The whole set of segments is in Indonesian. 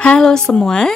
Halo semua,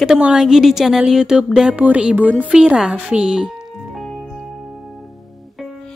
ketemu lagi di channel YouTube Dapur Ibun Viravi.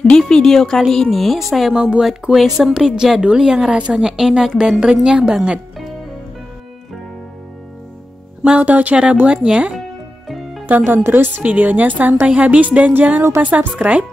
Di video kali ini, saya mau buat kue semprit jadul yang rasanya enak dan renyah banget. Mau tahu cara buatnya? Tonton terus videonya sampai habis dan jangan lupa subscribe,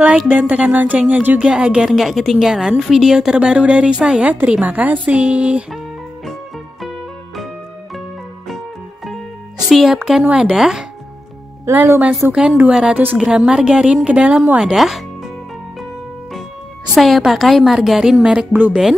like, dan tekan loncengnya juga agar nggak ketinggalan video terbaru dari saya. Terima kasih. Siapkan wadah, lalu masukkan 200 gram margarin ke dalam wadah. Saya pakai margarin merek Blue Band.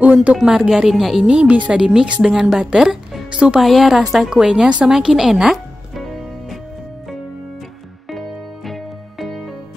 Untuk margarinnya ini bisa dimix dengan butter supaya rasa kuenya semakin enak.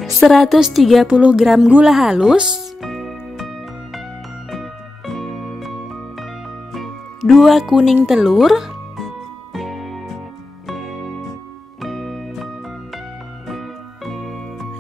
130 gram gula halus 2 kuning telur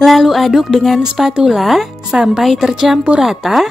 Lalu aduk dengan spatula sampai tercampur rata.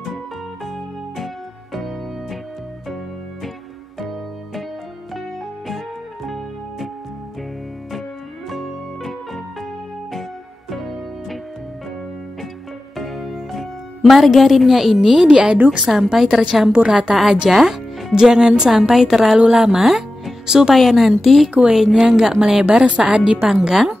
Margarinnya ini diaduk sampai tercampur rata aja, jangan sampai terlalu lama supaya nanti kuenya nggak melebar saat dipanggang.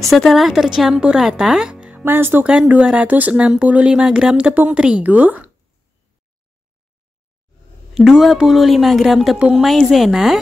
Setelah tercampur rata, masukkan 265 gram tepung terigu, 25 gram tepung maizena,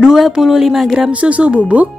25 gram susu bubuk,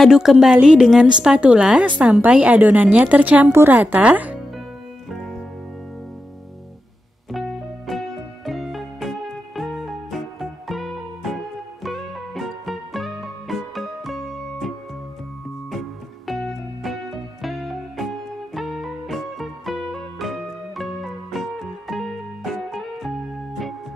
Aduk kembali dengan spatula sampai adonannya tercampur rata.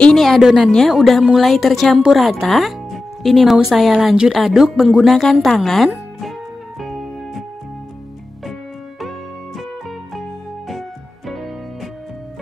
Ini adonannya udah mulai tercampur rata. Ini mau saya lanjut aduk menggunakan tangan.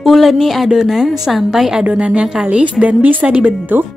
Uleni adonan sampai adonannya kalis dan bisa dibentuk.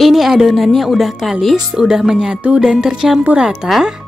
Ini adonannya udah kalis, udah menyatu dan tercampur rata.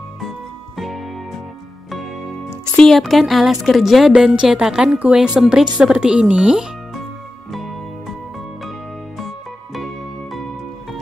Siapkan alas kerja dan cetakan kue semprit seperti ini.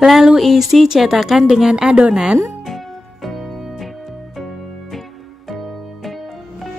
Lalu isi cetakan dengan adonan.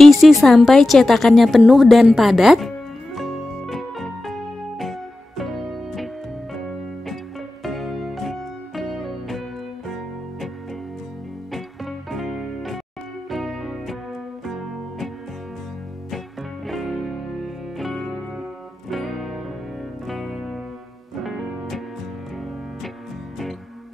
Isi sampai cetakannya penuh dan padat.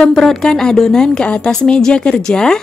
Semprotkan adonan ke atas meja kerja.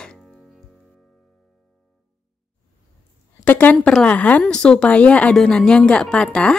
Tekan perlahan supaya adonannya nggak patah.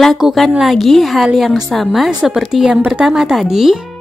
Lakukan lagi hal yang sama seperti yang pertama tadi.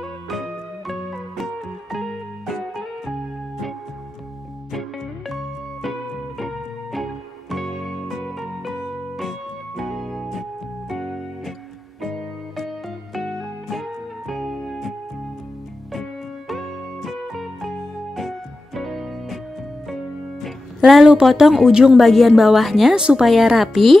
Lalu potong ujung bagian bawahnya supaya rapi.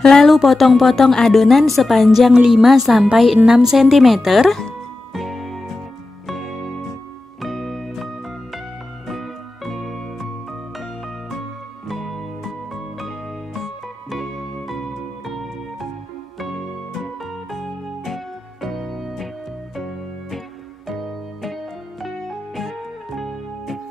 Lalu potong-potong adonan sepanjang 5-6 cm.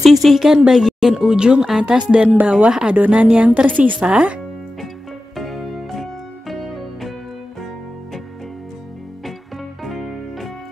Sisihkan bagian ujung atas dan bawah adonan yang tersisa.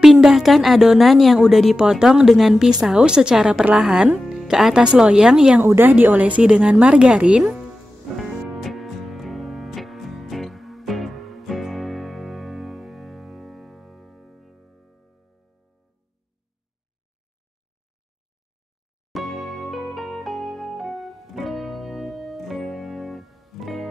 Pindahkan adonan yang udah dipotong dengan pisau secara perlahan ke atas loyang yang udah diolesi dengan margarin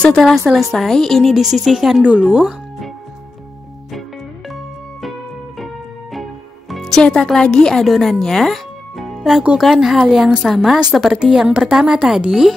Setelah selesai, ini disisihkan dulu. Cetak lagi adonannya. Lakukan hal yang sama seperti yang pertama tadi.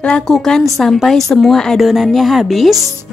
Lakukan sampai semua adonannya habis.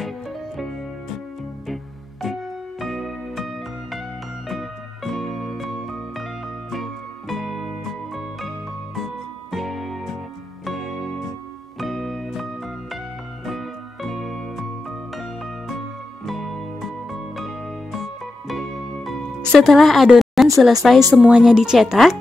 Setelah adonan selesai semuanya dicetak,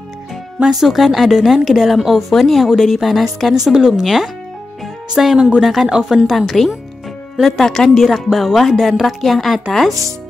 masukkan adonan ke dalam oven yang udah dipanaskan sebelumnya. Saya menggunakan oven tangkring, letakkan di rak bawah dan rak yang atas.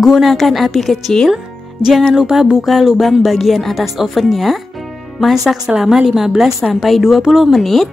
Gunakan api kecil, jangan lupa buka lubang bagian atas ovennya. Masak selama 15-20 menit.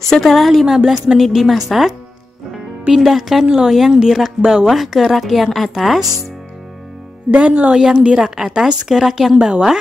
Setelah 15 menit dimasak, Pindahkan loyang di rak bawah ke rak yang atas dan loyang di rak atas ke rak yang bawah.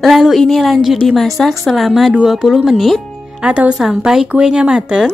Lalu ini lanjut dimasak selama 20 menit atau sampai kuenya mateng.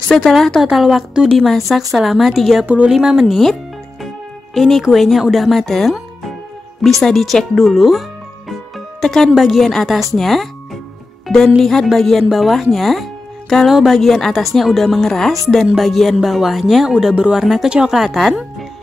Setelah total waktu dimasak selama 35 menit, ini kuenya udah mateng. Bisa dicek dulu. Tekan bagian atasnya dan lihat bagian bawahnya. Kalau bagian atasnya udah mengeras dan bagian bawahnya udah berwarna kecoklatan,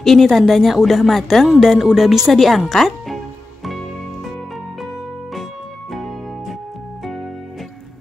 ini tandanya udah mateng dan udah bisa diangkat.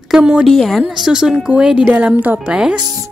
Kemudian susun kue di dalam toples.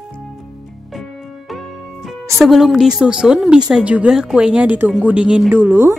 Sebelum disusun, bisa juga kuenya ditunggu dingin dulu.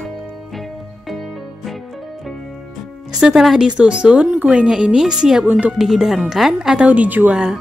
Setelah disusun, kuenya ini siap untuk dihidangkan atau dijual.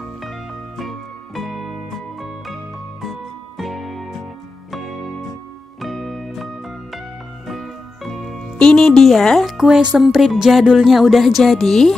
Ini dia kue semprit jadulnya udah jadi.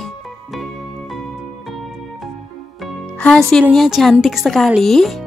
Hasilnya cantik sekali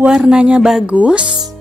warnanya bagus,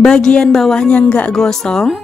bagian bawahnya nggak gosong,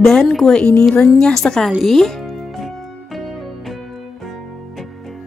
dan kue ini renyah sekali.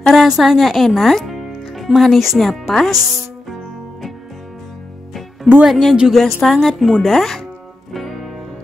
Rasanya enak, manisnya pas, buatnya juga sangat mudah.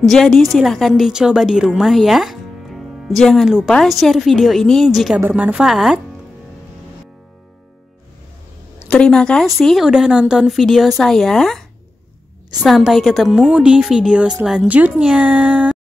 Jadi silahkan dicoba di rumah ya. Jangan lupa share video ini jika bermanfaat. Terima kasih udah nonton video saya. Sampai ketemu di video selanjutnya.